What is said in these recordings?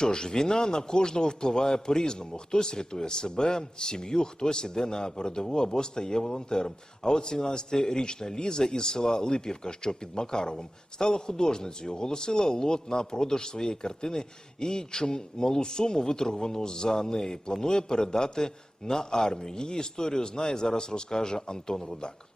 що ж, війна на кожного впливає по-різному. Хтось рятує себе, сім'ю, хтось іде на передову або стає волонтером. А от 17-річна Ліза із села Липівка, що під Макаровом, стала художницею, оголосила лот на продаж своєї картини і чималу суму, виторговану за неї, планує передати на армію. Її історію знає зараз розкаже Антон Рудак.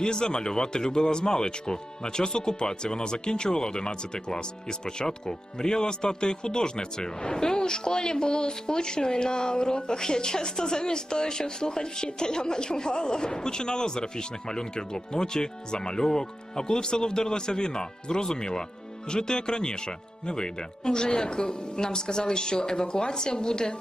Ліза малювати любила з маличку. На час окупації вона закінчувала 11 клас і спочатку мріяла стати художницею. Ну, у школі було скучно, і на уроках я часто замість того, щоб слухати вчителя, малювала. Починала з графічних малюнків в блокноті, замальовок. А коли в село вдерлася війна, зрозуміла, жити як раніше не вийде. Уже як нам сказали, що евакуація буде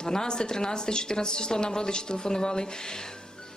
12, 13, 14 число нам родичі телефонували.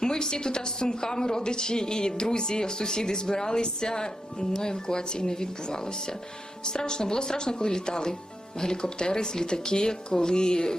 Ми всі тут аж з сумками, родичі і друзі, сусіди збиралися. Ну, евакуації не відбувалося. Страшно, було страшно, коли літали гелікоптери, літаки, коли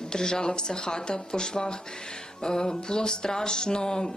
дрижала вся хата по швах. Е, Було страшно,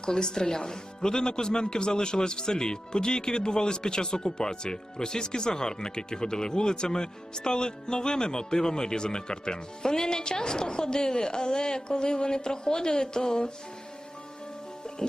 коли стріляли. Родина Кузьменків залишилась в селі. Події, які відбувались під час окупації, російські загарбники, які ходили вулицями, стали новими мотивами лізаних картин. Вони не часто ходили, але коли вони проходили, то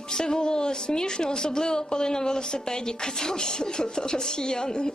це було смішно, особливо коли на велосипеді катався тут росіянин.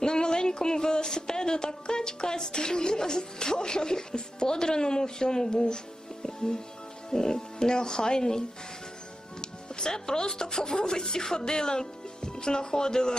На маленькому велосипеду так кать-кать сторони на сторону. В подраному всьому був неохайний. Це просто по вулиці ходила, знаходила.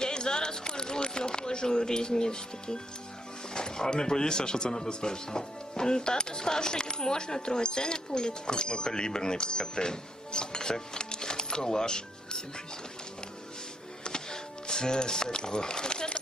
Я і зараз ходжу, знаходжу різні такі. А не боїшся, що це небезпечно? Ну, тато сказав, що їх можна трогати, це не пулі. крупнокаліберний ПКТ. Це калаш. Це з цього,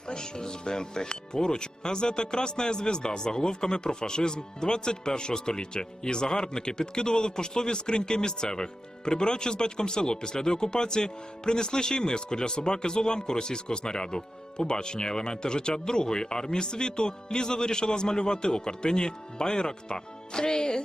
Це з БМП. Поруч газета Красна звізда з заголовками про фашизм 21 століття. Її загарбники підкидували в поштові скриньки місцевих. Прибираючи з батьком село після деокупації, принесли ще й миску для собаки з уламку російського снаряду. Побачення елементи життя другої армії світу Ліза вирішила змалювати у картині Байрактар. Три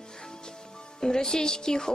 російських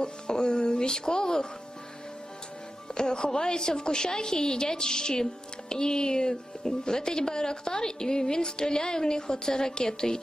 військових е, ховаються в кущах і їдять щі. І летить байрактар, і він стріляє в них оце ракетою.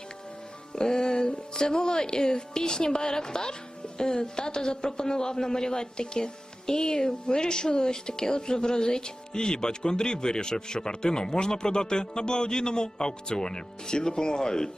Е, Це було е, в пісні Байрактар. Е, Тато запропонував намалювати таке. І вирішили ось таке от зобразити. Її батько Андрій вирішив, що картину можна продати на благодійному аукціоні. Всі допомагають.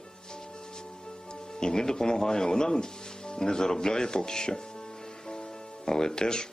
І ми допомагаємо. Вона не заробляє поки що. Але теж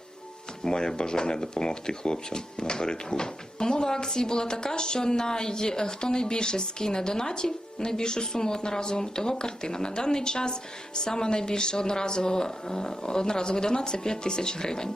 має бажання допомогти хлопцям на передку. Умова акції була така, що най... хто найбільше скине донатів, найбільшу суму одноразовому, того картина. На даний час саме найбільше одноразово, е, одноразовий донат це 5 тисяч гривень.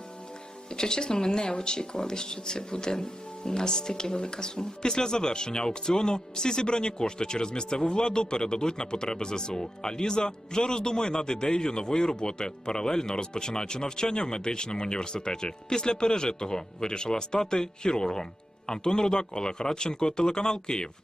Якщо чесно, ми не очікували, що це буде настільки велика сума. Після завершення аукціону всі зібрані кошти через місцеву владу передадуть на потреби ЗСУ. А Ліза вже роздумує над ідеєю нової роботи, паралельно розпочинаючи навчання в медичному університеті. Після пережитого вирішила стати хірургом. Антон Рудак, Олег Радченко, телеканал Київ.